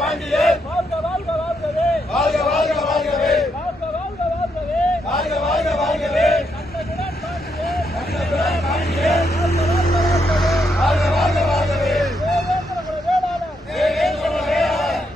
பாண்டியன் வாழ்க வாழ்க வாழ்கவே. வாழ்க வாழ்க வாழ்கவே. வாழ்க வாழ்க வாழ்கவே. வாழ்க வாழ்க வாழ்கவே. கண்ணகிரான் பாண்டியன் கண்ணபிரான் பாண்டியன் வாழ்க வாழ்க வாழ்கவே.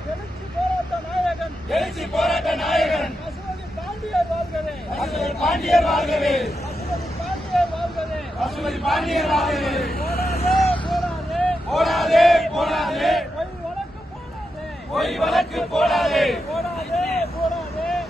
எழுச்சி போராட்ட நாயகன். எழுச்சி போராட்ட நாயகன். பசுபதி பாண்டியர் வாழ்கவே. பசுபதி பாண்டியன் வாழ்கவே. பசுபதி பாண்டியர் வாழ்கவே. பசுபதி பாண்டியன் வாழ்கவே போராடே போராடே போடாதே போடாதே பொய் வழக்கு போடாதே பொய் வழக்கு போடாதே போடாதே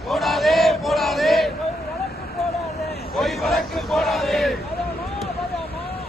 போடாதே போடாதே போடாதே பொய் வழக்கு போடாதே.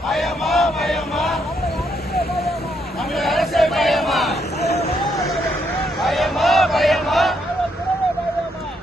பயமா பயமா. தமிழக அரசே பயமா. பயமா பயமா. பயமா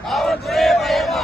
காவல்துறையே பயமா.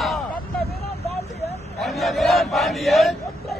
கண்ணபிரான் பாண்டியன். ஒற்றை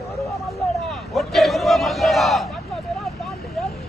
உருவம் அல்லடா.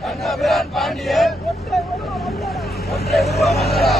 கண்ணபிரான் பாண்டியன். ஒற்றை உருவம் அல்லடா ஒற்றை உருவம் அல்லடா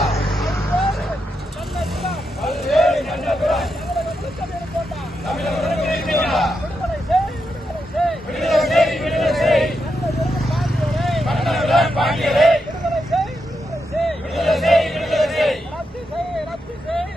கண்ண வீரன் பல்வேறு கண்ணபிரான் தமிழக சுத்தமீறி போட்டா தமிழக இருக்கிறா விடுதலை செய் விடுதலை செய் விடுதலை செய் விடுதலை செய் கண்ண வீரன் பாண்டியனை கண்ணபிரான் பாண்டியரே விடுதலை செய் விடுதலை செய் விடுதலை செய் விடுதலை செய் ரத்து செய்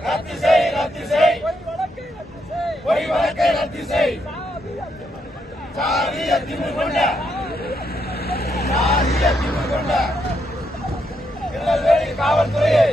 ரத்து செய். ரத்து செய் பொய் வழக்கை ரத்து செய். சாதி அத்திமுக கொண்ட சாதி அத்திமுக கொண்ட திருநெல்வேலி காவல்துறையை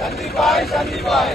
சந்திப்பாய் சந்திப்பாய்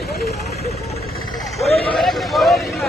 பொய். வழக்கு போடுகின்ற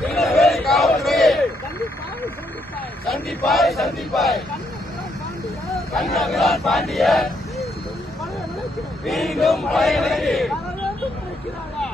திருநெல்வேலி காவல்துறையை சந்திப்பாய் சந்திப்பாய் கண்ணபிரான் பாண்டியன் கண்ணபிரான் பாண்டியன் பழைய நிலைக்கு மீண்டும் பழைய நிலைக்கு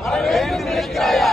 வர வேண்டும் நினைக்கிறாயா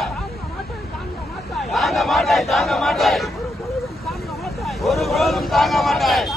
தாங்க மாட்டாய் தாங்க மாட்டாய். ஒரு பொழுதும் தாங்க மாட்டாய் தாங்க மாட்டாய்.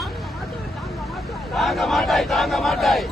தாங்க மாட்டாய். தாங்க மாட்டாய் தாங்க மாட்டாய்.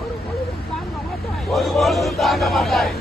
ஒரு பொழுதும் தாங்க மாட்டாய்.